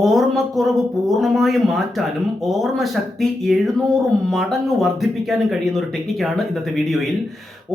ഓർമ്മക്കുറവ് പൂർണമായും മാറ്റാനും ഓർമ്മശക്തി എഴുന്നൂറ് മടങ്ങ് വർദ്ധിപ്പിക്കാനും കഴിയുന്ന ഒരു ടെക്നിക്കാണ് ഇന്നത്തെ വീഡിയോയിൽ.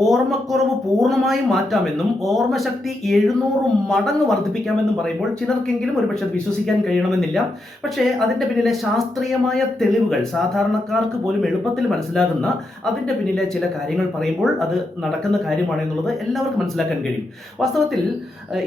ഓർമ്മക്കുറവ് പൂർണമായും മാറ്റാമെന്നും ഓർമ്മശക്തി എഴുന്നൂറ് മടങ്ങ് വർദ്ധിപ്പിക്കാമെന്നും പറയുമ്പോൾ ചിലർക്കെങ്കിലും ഒരുപക്ഷെ വിശ്വസിക്കാൻ കഴിയണമെന്നില്ല. പക്ഷേ അതിന്റെ പിന്നിലെ ശാസ്ത്രീയമായ തെളിവുകൾ സാധാരണക്കാർക്ക് പോലും എളുപ്പത്തിൽ മനസ്സിലാകുന്ന അതിന്റെ പിന്നിലെ ചില കാര്യങ്ങൾ പറയുമ്പോൾ അത് നടക്കുന്ന കാര്യമാണ് എന്നുള്ളത് എല്ലാവർക്കും മനസ്സിലാക്കാൻ കഴിയും. വാസ്തവത്തിൽ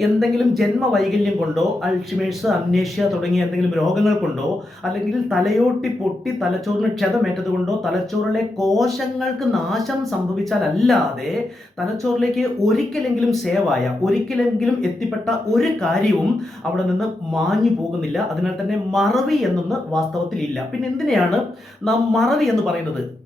എന്തെങ്കിലും ജന്മവൈകല്യം കൊണ്ടോ അൾഷിമേഴ്സ് അമ്നേഷ്യ തുടങ്ങിയ എന്തെങ്കിലും രോഗങ്ങൾ കൊണ്ടോ അല്ലെങ്കിൽ തലയോട്ടി പൊട്ടി തലച്ചോറിന് ക്ഷതമേറ്റത് കൊണ്ടോ തലച്ചോറിലെ കോശങ്ങൾക്ക് നാശം സംഭവിച്ചാലല്ലാതെ തലച്ചോറിലേക്ക് ഒരിക്കലെങ്കിലും സേവായ ഒരിക്കലെങ്കിലും എത്തിപ്പെട്ട ഒരു കാര്യവും അവിടെ നിന്ന് മാഞ്ഞു പോകുന്നില്ല. അതിനാൽ തന്നെ മറവി എന്നൊന്ന് വാസ്തവത്തിൽ ഇല്ല. പിന്നെ എന്തിനെയാണ് നാം മറവി എന്ന് പറയുന്നത്?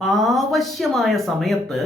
ആവശ്യമായ സമയത്ത്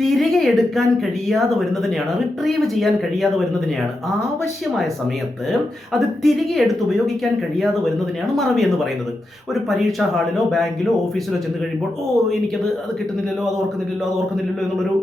തിരികെ എടുക്കാൻ കഴിയാതെ വരുന്നതിനെയാണ് റിട്രീവ് ചെയ്യാൻ കഴിയാതെ വരുന്നതിനെയാണ്. ആവശ്യമായ സമയത്ത് അത് തിരികെ എടുത്ത് ഉപയോഗിക്കാൻ കഴിയാതെ വരുന്നതിനെയാണ് മറവി എന്ന് പറയുന്നത്. ഒരു പരീക്ഷാ ഹാളിലോ ബാങ്കിലോ ഓഫീസിലോ ചെന്ന് കഴിയുമ്പോൾ ഓ എനിക്കത് അത് കിട്ടുന്നില്ലല്ലോ അത് ഓർക്കുന്നില്ലല്ലോ അത് ഓർക്കുന്നില്ലല്ലോ എന്നുള്ളൊരു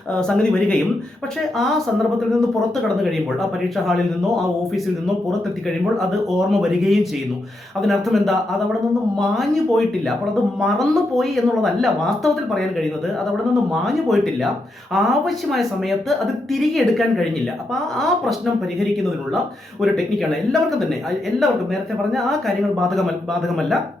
സംഗതി വരികയും പക്ഷേ ആ സന്ദർഭത്തിൽ നിന്ന് പുറത്ത് കടന്നു കഴിയുമ്പോൾ ആ പരീക്ഷാ ഹാളിൽ നിന്നോ ആ ഓഫീസിൽ നിന്നോ പുറത്തെത്തി കഴിയുമ്പോൾ അത് ഓർമ്മ വരികയും ചെയ്യുന്നു. അതിനർത്ഥം എന്താ? അത് അവിടെ നിന്ന് മാഞ്ഞു പോയിട്ടില്ല. അപ്പോൾ അത് മറന്നു പോയി എന്നുള്ളതല്ല വാസ്തവത്തിൽ പറയാൻ കഴിയുന്നത്. അത് അവിടെ നിന്ന് മാഞ്ഞു പോയിട്ടില്ല. ആവശ്യമായ സമയത്ത് അത് തിരികെ എടുക്കാൻ കഴിഞ്ഞില്ല. അപ്പോൾ ആ പ്രശ്നം പരിഹരിക്കുന്നതിനുള്ള ഒരു ടെക്നിക്കാണ് എല്ലാവർക്കും തന്നെ എല്ലാവർക്കും നേരത്തെ പറഞ്ഞ ആ കാര്യങ്ങൾ ബാധകമല്ല ബാധകമല്ല.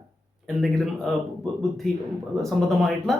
എന്തെങ്കിലും ബുദ്ധി സംബന്ധമായിട്ടുള്ള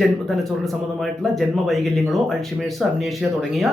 ജന്മ തലച്ചോറിന് സംബന്ധമായിട്ടുള്ള ജന്മവൈകല്യങ്ങളോ അൾഷിമേഴ്സ് അമ്നേഷ്യ തുടങ്ങിയ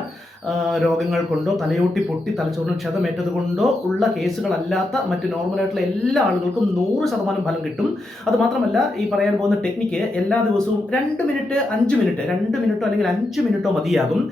രോഗങ്ങൾ കൊണ്ടോ തലയോട്ടി പൊട്ടി തലച്ചോറിന് ക്ഷതമേറ്റത് കൊണ്ടോ ഉള്ള കേസുകളല്ലാത്ത മറ്റ് നോർമലായിട്ടുള്ള എല്ലാ ആളുകൾക്കും നൂറ് ശതമാനം ഫലം കിട്ടും. അത് മാത്രമല്ല ഈ പറയാൻ പോകുന്ന ടെക്നിക്ക് എല്ലാ ദിവസവും രണ്ട് മിനിറ്റ് അഞ്ച് മിനിറ്റ് രണ്ട് മിനിറ്റോ അല്ലെങ്കിൽ അഞ്ച് മിനിറ്റോ മതിയാകും.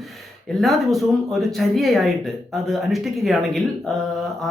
എല്ലാ ദിവസവും ഒരു ചര്യയായിട്ട് അത് അനുഷ്ഠിക്കുകയാണെങ്കിൽ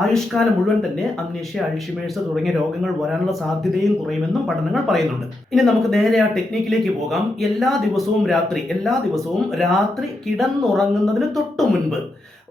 ആയുഷ്കാലം മുഴുവൻ തന്നെ അമ്നേഷ്യ അൾഷിമേഴ്സ് തുടങ്ങിയ രോഗങ്ങൾ വരാനുള്ള സാധ്യതയും കുറയുമെന്നും പഠനങ്ങൾ പറയുന്നുണ്ട്. ഇനി നമുക്ക് നേരെ ആ ടെക്നിക്കിലേക്ക് പോകാം. എല്ലാ ദിവസവും രാത്രി എല്ലാ ദിവസവും രാത്രി കിടന്നുറങ്ങുന്നതിന് തൊട്ടു മുൻപ്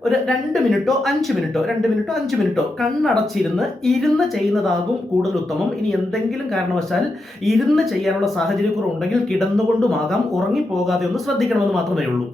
ഒരു രണ്ട് മിനിറ്റോ അഞ്ച് മിനിറ്റോ രണ്ട് മിനിറ്റോ അഞ്ച് മിനിറ്റോ കണ്ണടച്ചിരുന്ന് ഇരുന്ന് ചെയ്യുന്നതാകും കൂടുതൽ ഉത്തമം. ഇനി എന്തെങ്കിലും കാരണവശാൽ ഇരുന്ന് ചെയ്യാനുള്ള സാഹചര്യക്കുറവുണ്ടെങ്കിൽ കിടന്നുകൊണ്ടുമാകാം ഉറങ്ങിപ്പോകാതെ ഒന്ന് ശ്രദ്ധിക്കണമെന്ന് മാത്രമേ ഉള്ളൂ.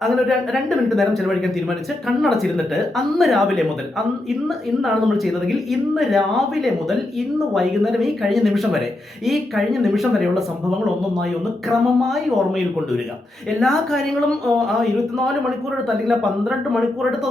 അങ്ങനെ ഒരു രണ്ട് മിനിറ്റ് നേരം ചെലവഴിക്കാൻ തീരുമാനിച്ച് കണ്ണടച്ചിരുന്നിട്ട് അന്ന് രാവിലെ മുതൽ ഇന്ന് ഇന്നാണ് നമ്മൾ ചെയ്തതെങ്കിൽ ഇന്ന് രാവിലെ മുതൽ ഇന്ന് വൈകുന്നേരം ഈ കഴിഞ്ഞ നിമിഷം വരെ ഈ കഴിഞ്ഞ നിമിഷം വരെയുള്ള സംഭവങ്ങൾ ഒന്നൊന്നായി ഒന്ന് ക്രമമായി ഓർമ്മയിൽ കൊണ്ടുവരിക. എല്ലാ കാര്യങ്ങളും ആ, ഇരുപത്തിനാല് മണിക്കൂർ എടുത്ത് അല്ലെങ്കിൽ ആ പന്ത്രണ്ട് മണിക്കൂർ എടുത്ത്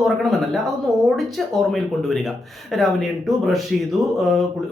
അതൊന്ന് ഓടിച്ച് ഓർമ്മയിൽ കൊണ്ടുവരിക. രാവിലെ എട്ടു ബ്രഷ് ചെയ്തു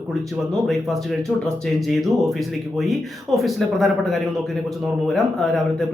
കുളിച്ചു വന്നു ബ്രേക്ക്ഫാസ്റ്റ് കഴിച്ചു ഡ്രസ് ചേഞ്ച് ചെയ്തു ഓഫീസിലേക്ക് പോയി. ഓഫീസിലെ പ്രധാനപ്പെട്ട കാര്യങ്ങൾ നോക്കിയതിനെ കുറിച്ച് ഓർമ്മ വരാം. രാവിലത്തെ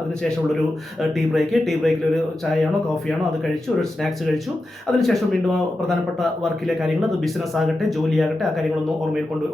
അതിനുശേഷമുള്ളൊരു ടീ ബ്രേക്ക് ടീ ബ്രേക്കിൽ ഒരു ചായയാണോ കോഫിയാണോ അത് കഴിച്ചു ഒരു സ്നാക്സ് കഴിച്ചു. അതിനുശേഷം വീണ്ടും ആ പ്രധാനപ്പെട്ട വർക്കിലെ കാര്യങ്ങൾ അത് ബിസിനസ് ആകട്ടെ ജോലിയാകട്ടെ ആ കാര്യങ്ങളൊന്നും ഓർമ്മയിൽ കൊണ്ട്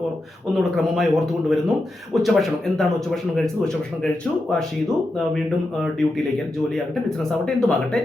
ഒന്നുകൂടെ ക്രമമായി ഓർത്തുകൊണ്ട് വരുന്നു. ഉച്ചഭക്ഷണം എന്താണ് ഉച്ചഭക്ഷണം കഴിച്ചത്? ഉച്ചഭക്ഷണം കഴിച്ചു വാഷ് ചെയ്തു വീണ്ടും ഡ്യൂട്ടിയിലേക്ക് ജോലിയാകട്ടെ ബിസിനസ് ആവട്ടെ എന്തുമാകട്ടെ.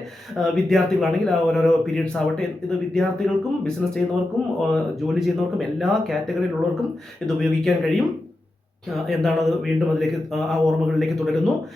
വിദ്യാർത്ഥികളാണെങ്കിൽ ആ ഓരോരോ പീരീഡ്സ് ആവട്ടെ ഇത് വിദ്യാർത്ഥികൾക്കും ബിസിനസ് ചെയ്യുന്നവർക്കും ജോലി ചെയ്യുന്നവർക്കും എല്ലാ കാറ്റഗറിയിലുള്ളവർക്കും ഇത് ഉപയോഗിക്കാൻ കഴിയും. എന്താണത് വീണ്ടും അതിലേക്ക് ആ, ഓർമ്മകളിലേക്ക് തുടരുന്നു.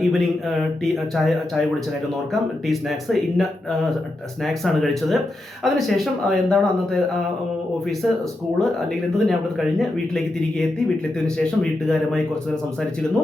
ഈവനിങ് ടീ ചായ ചായ കുടിച്ച കാര്യം ഓർക്കാം. ടീ സ്നാക്സ് ഇന്ന സ്നാക്സ് ആണ് കഴിച്ചത്. അതിനുശേഷം എന്താണ് അന്നത്തെ ഓഫീസ് സ്കൂൾ അല്ലെങ്കിൽ എന്ത് തന്നെ അവിടെ കഴിഞ്ഞ് വീട്ടിലേക്ക് തിരികെ എത്തി. വീട്ടിലെത്തിയതിനു ശേഷം വീട്ടുകാരുമായി കുറച്ച് നേരം സംസാരിച്ചിരുന്നു.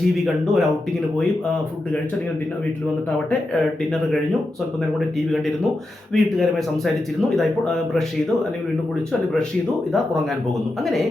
ടി വി കണ്ടു ഒരു ഔട്ടിങ്ങിന് പോയി. ഫുഡ് കഴിച്ചു. അല്ലെങ്കിൽ ഡിന്നർ വീട്ടിൽ വന്നിട്ടാവട്ടെ ഡിന്നർ കഴിഞ്ഞു. സ്വല്പം നേരം കൂടെ ടി വി കണ്ടിരുന്നു. വീട്ടുകാരുമായി സംസാരിച്ചിരുന്നു. ഇതാ ബ്രഷ് ചെയ്തു. അല്ലെങ്കിൽ വീണ്ടും കുളിച്ചു അല്ലെങ്കിൽ ബ്രഷ് ചെയ്തു. ഇതാ ഉറങ്ങാൻ പോകുന്നു. അങ്ങനെ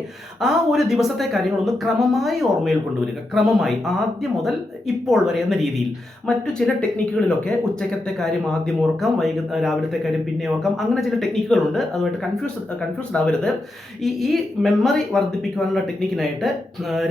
ആ ഒരു ദിവസത്തെ കാര്യങ്ങളൊന്ന് ക്രമമായി ഓർമ്മയിൽ കൊണ്ടുവരിക. ക്രമമായി ആദ്യം മുതൽ ഇപ്പോൾ വരെ എന്ന രീതിയിൽ. മറ്റു ചില ടെക്നിക്കുകളിലൊക്കെ ഉച്ചക്കത്തെ കാര്യം ആദ്യം ഓർക്കാം. വൈകുന്നേരം രാവിലത്തെ കാര്യം പിന്നെ ഓർക്കാം. അങ്ങനെ ചില ടെക്നിക്കുകളുണ്ട് അതുമായിട്ട് കൺഫ്യൂസ് കൺഫ്യൂസ്ഡ് ആവരുത്. ഈ ഈ മെമ്മറി വർദ്ധിപ്പിക്കുവാനുള്ള ടെക്നിക്കിനായിട്ട്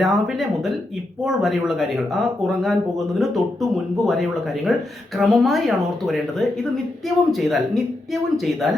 രാവിലെ മുതൽ ഇപ്പോൾ വരെയുള്ള കാര്യങ്ങൾ ആ ഉറങ്ങാൻ പോകുന്നതിന് തൊട്ടു മുൻപ് വരെയുള്ള കാര്യങ്ങൾ ക്രമമായാണ് ഓർത്തു വരേണ്ടത്. ഇത് നിത്യവും ചെയ്താൽ നിത്യവും ചെയ്താൽ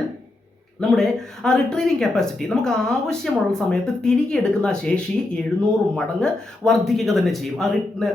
നമ്മുടെ ആ റിട്രീവിങ് കപ്പാസിറ്റി നമുക്ക് ആവശ്യമുള്ള സമയത്ത് തിരികെ എടുക്കുന്ന ശേഷി എഴുന്നൂറ് മടങ്ങ് വർദ്ധിക്കുക തന്നെ ചെയ്യും. ആ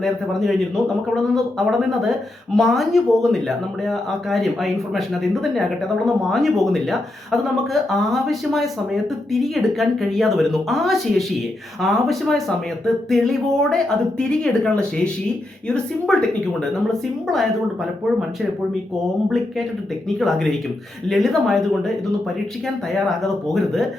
നേരത്തെ പറഞ്ഞു കഴിഞ്ഞിരുന്നു നമുക്ക് അവിടെ നിന്ന് അവിടെ നിന്ന് അത് മാഞ്ഞു പോകുന്നില്ല. നമ്മുടെ ആ- കാര്യം ആ ഇൻഫർമേഷൻ അത് എന്ത് തന്നെ ആകട്ടെ അത് അവിടെ നിന്ന് മാഞ്ഞു പോകുന്നില്ല. അത് നമുക്ക് ആവശ്യമായ സമയത്ത് തിരികെ എടുക്കാൻ കഴിയാതെ വരുന്നു. ആ ശേഷിയെ ആവശ്യമായ സമയത്ത് തെളിവോടെ അത് തിരികെ എടുക്കാനുള്ള ശേഷി ഈ ഒരു സിമ്പിൾ ടെക്നിക്ക് കൊണ്ട് നമ്മൾ സിമ്പിൾ ആയതുകൊണ്ട് പലപ്പോഴും മനുഷ്യരെപ്പോഴും ഈ കോംപ്ലിക്കേറ്റഡ് ടെക്നിക്കുകൾ ആഗ്രഹിക്കും. ലളിതമായതുകൊണ്ട് ഇതൊന്നും പരീക്ഷിക്കാൻ തയ്യാറാകാതെ പോകരുത്.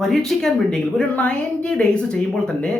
പരീക്ഷിക്കാൻ വേണ്ടിയെങ്കിലും ഒരു നയന്റി ഡേയ്സ് ചെയ്യുമ്പോൾ തന്നെ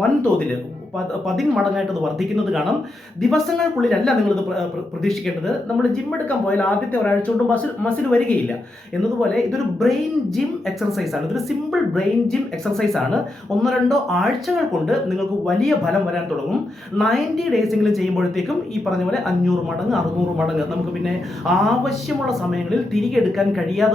വൻതോതിൽ പതിന്മടങ്ങായിട്ട് അത് വർദ്ധിക്കുന്നത് കാണാം. ദിവസങ്ങൾക്കുള്ളിലല്ല നിങ്ങളിത് പ്ര- പ്ര- പ്രതീക്ഷിക്കേണ്ടത്. നമ്മൾ ജിം എടുക്കാൻ പോയാൽ ആദ്യത്തെ ഒരാഴ്ച കൊണ്ട് മസിൽ മസിൽ വരികയില്ല. എന്നതുപോലെ ഇതൊരു ബ്രെയിൻ ജിം എക്സർസൈസ് ആണ്. ഇതൊരു സിമ്പിൾ ബ്രെയിൻ ജിം എക്സർസൈസ് ആണ്. ഒന്നോ രണ്ടോ ആഴ്ചകൾ കൊണ്ട് നിങ്ങൾക്ക് വലിയ ഫലം വരാൻ തുടങ്ങും. നയന്റി ഡേയ്സെങ്കിലും ചെയ്യുമ്പോഴത്തേക്കും ഈ പറഞ്ഞ പോലെ അഞ്ഞൂറ് മടങ്ങ് അറുന്നൂറ് മടങ്ങ് നമുക്ക് പിന്നെ ആവശ്യമുള്ള സമയങ്ങളിൽ തിരികെ എടുക്കാൻ കഴിയാതെ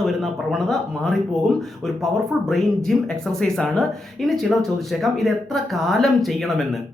വരുന്ന പ്രവണത മാറിപ്പോകും. ഒരു പവർഫുൾ ബ്രെയിൻ ജിം എക്സർസൈസ് ആണ്. ഇനി ചിലർ ചോദിച്ചേക്കാം ഇത് എത്ര കാലം ചെയ്യണമെന്ന്?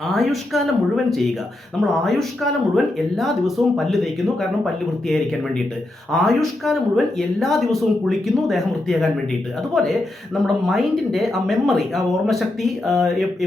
ആയുഷ്കാലം മുഴുവൻ ചെയ്യുക. നമ്മൾ ആയുഷ്കാലം മുഴുവൻ എല്ലാ ദിവസവും പല്ല് തേക്കുന്നു കാരണം പല്ല് വൃത്തിയായിരിക്കാൻ വേണ്ടിയിട്ട്. ആയുഷ്കാലം മുഴുവൻ എല്ലാ ദിവസവും കുളിക്കുന്നു ദേഹം വൃത്തിയാകാൻ വേണ്ടിയിട്ട്. അതുപോലെ നമ്മുടെ മൈൻഡിന്റെ ആ മെമ്മറി ആ ഓർമ്മശക്തി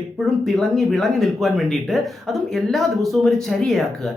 എപ്പോഴും തിളങ്ങി വിളങ്ങി നിൽക്കുവാൻ വേണ്ടിയിട്ട് അതും എല്ലാ ദിവസവും ഒരു ചരിയാക്കുക.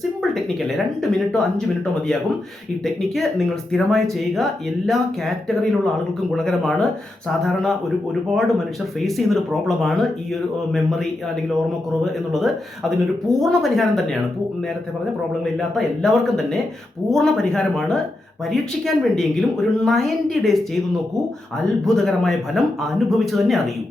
സിമ്പിൾ ടെക്നിക്കല്ലേ രണ്ട് മിനിറ്റോ അഞ്ച് മിനിറ്റോ മതിയാകും. ഈ ടെക്നിക്ക് നിങ്ങൾ സ്ഥിരമായി ചെയ്യുക. എല്ലാ കാറ്റഗറിയിലുള്ള ആളുകൾക്കും ഗുണകരമാണ്. സാധാരണ ഒരു ഒരുപാട് മനുഷ്യർ ഫേസ് ചെയ്യുന്നൊരു പ്രോബ്ലമാണ് ഈ ഒരു മെമ്മറി അല്ലെങ്കിൽ ഓർമ്മക്കുറവ് എന്നുള്ളത് അതിനൊരു പൂർണ പരിഹാരം തന്നെയാണ്. നേരത്തെ പറഞ്ഞ പ്രോബ്ലങ്ങൾ ഇല്ലാത്ത എല്ലാവർക്കും തന്നെ പൂർണ പരിഹാരമാണ്. പരീക്ഷിക്കാൻ വേണ്ടിയെങ്കിലും ഒരു നയന്റി ഡേയ്സ് ചെയ്തു നോക്കൂ. അത്ഭുതകരമായ ഫലം അനുഭവിച്ചു തന്നെ അറിയൂ.